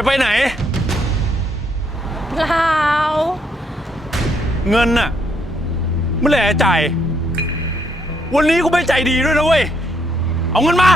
จะไปไหน เปล่าเงินน่ะเมื่อไหร่จะจ่าย วันนี้กูไม่ใจดีด้วยนะเว้ย เอาเงินมา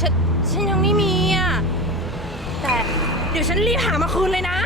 ฉันฉันยังไม่มีอะ แต่เดี๋ยวฉันรีบหามาคืนเลยนะ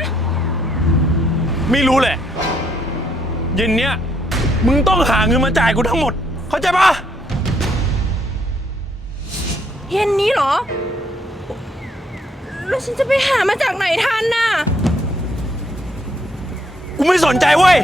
ไม่รู้แหละเย็นเนี้ยมึงต้องหาเงินมาจ่ายกูทั้งหมด เข้าใจปะเย็นนี้เหรอ แล้วฉันจะไปหามาจากไหนทันน่ะ กูไม่สนใจเว้ย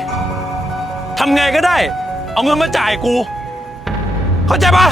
ทำไงก็ได้ เอาเงินมาจ่ายกู เข้าใจปะ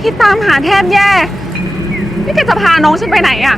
พี่ตามหาแทบแย่ นี่แกจะพาน้องฉันไปไหนอะ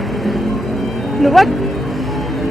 หรือว่า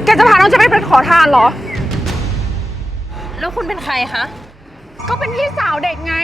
แกจะพาน้องฉันไปเป็นขอทานเหรอ แล้วคุณเป็นใครคะ ก็เป็นพี่สาวเด็กไง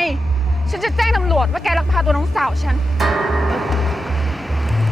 ฉันจะแจ้งตำรวจว่าแกลักพาตัวน้องสาวฉัน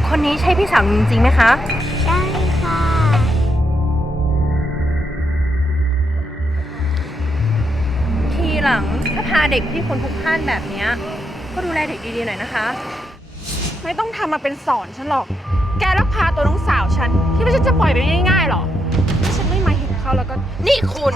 คนนี้ใช่พี่สาวจริงๆไหมคะ ใช่ค่ะ ทีหลังถ้าพาเด็กที่คนพลุกพล่านแบบเนี้ย ก็ดูแลเด็กดีๆหน่อยนะคะ ไม่ต้องทำมาเป็นสอนฉันหรอก แกลักพาตัวน้องสาวฉันคิดว่าฉันจะปล่อยไปง่ายๆหรอถ้าฉันไม่มาเห็นเขาแล้วก็ นี่คุณ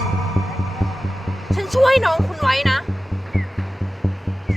ฉันช่วยน้องคุณไว้นะ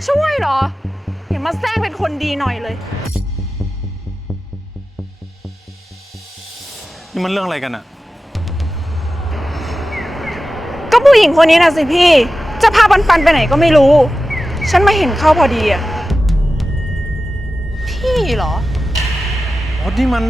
ช่วยเหรอ อย่ามาแซงเป็นคนดีหน่อยเลย นี่มันเรื่องอะไรกันอะก็ผู้หญิงคนนี้นะสิพี่ จะพาปันปันๆไปไหนก็ไม่รู้ ฉันมาเห็นเข้าพอดีอะพี่เหรอ อ๋อนี่มัน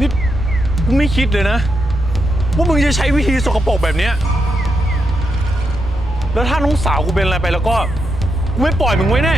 นี่กูไม่คิดเลยนะ ว่ามึงจะใช้วิธีสกปรกแบบเนี้ยแล้วถ้าน้องสาวกูเป็นอะไรไปแล้วก็ กูไม่ปล่อยมึงไว้แน่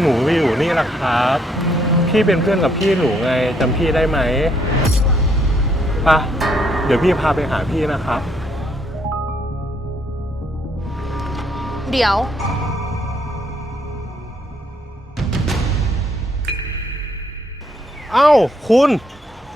หนูไปอยู่นี่ล่ะครับ พี่เป็นเพื่อนกับพี่หนูไงจำพี่ได้ไหมปะเดี๋ยวพี่พาไปหาพี่นะครับ เดี๋ยว เอ้าคุณ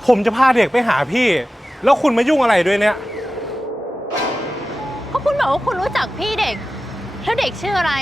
ผมจะพาเด็กไปหาพี่ แล้วคุณมายุ่งอะไรด้วยเนี่ย ก็คุณบอกว่าคุณรู้จักพี่เด็ก แล้วเด็กชื่ออะไร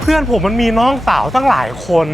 เพื่อนผมมันมีน้องสาวตั้งหลายคน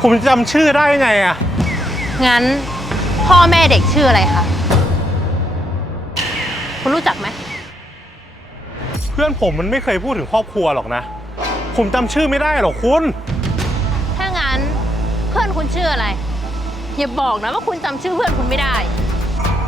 ผมจะจำชื่อได้ไงอะ งั้นพ่อแม่เด็กชื่ออะไรคะ คุณรู้จักไหม เพื่อนผมมันไม่เคยพูดถึงครอบครัวหรอกนะ ผมจำชื่อไม่ได้หรอกคุณ ถ้างั้นเพื่อนคุณชื่ออะไร อย่าบอกนะว่าคุณจำชื่อเพื่อนคุณไม่ได้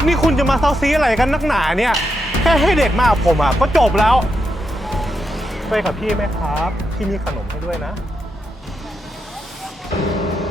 นี่คุณจะมาเซาซีอะไรกันนักหนาเนี่ย แค่ให้เด็กมากับผมอะก็จบแล้ว ไปกับพี่ไหมครับ พี่มีขนมให้ด้วยนะ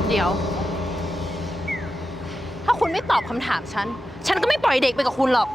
เดี๋ยว ถ้าคุณไม่ตอบคำถามฉัน ฉันก็ไม่ปล่อยเด็กไปกับคุณหรอก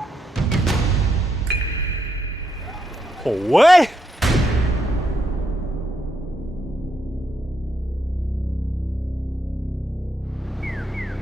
โอ้ย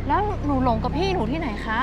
แล้วหนูหลงกับพี่หนูที่ไหนคะ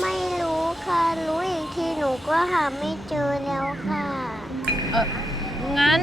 ไม่รู้ค่ะ รู้อีกทีหนูก็หาไม่เจอแล้วค่ะ เอองั้น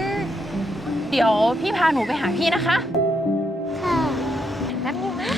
เดี๋ยวพี่พาหนูไปหาพี่นะคะ ค่ะแป๊บนึงนะ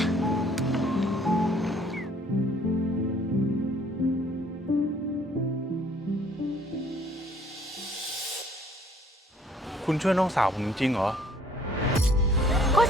คุณช่วยน้องสาวผมจริงๆเหรอ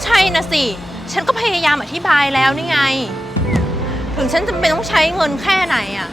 ใช่นะสิ ฉันก็พยายามอธิบายแล้วนี่ไง ถึงฉันจำเป็นต้องใช้เงินแค่ไหนอะ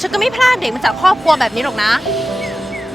ฉันก็ไม่พลาดเด็กมาจากครอบครัวแบบนี้หรอกนะ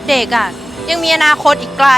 เด็กอะ ยังมีอนาคตอีกไกล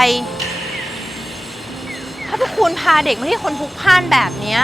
ถ้าพวกคุณพาเด็กมาที่คนพลุกพล่านแบบเนี้ย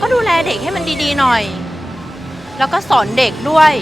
ก็ดูแลเด็กให้มันดีๆหน่อย แล้วก็สอนเด็กด้วย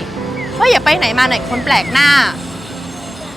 ว่าอย่าไปไหนมาไหนคนแปลกหน้า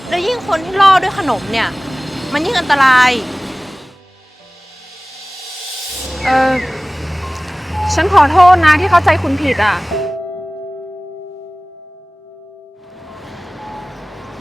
แล้วยิ่งคนที่ล่อด้วยขนมเนี่ย มันยิ่งอันตราย เออฉันขอโทษนะที่เข้าใจคุณผิดอะ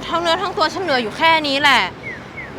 ทั้งเนื้อทั้งตัวฉันเหลืออยู่แค่นี้แหละ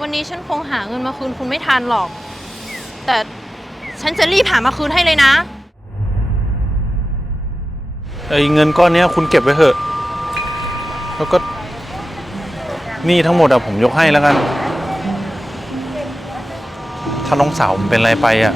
วันนี้ฉันคงหาเงินมาคืนคุณไม่ทันหรอก แต่ฉันจะรีบหามาคืนให้เลยนะ ไอ้เงินก้อนเนี้ยคุณเก็บไว้เถอะ แล้วก็หนี่ทั้งหมดอะผมยกให้แล้วกัน ถ้าน้องสาวผมเป็นอะไรไปอะ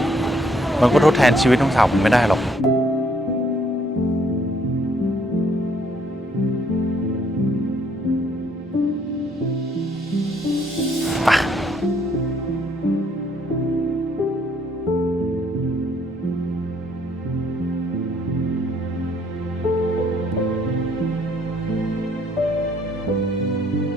มันก็ทดแทนชีวิตน้องสาวผมไม่ได้หรอก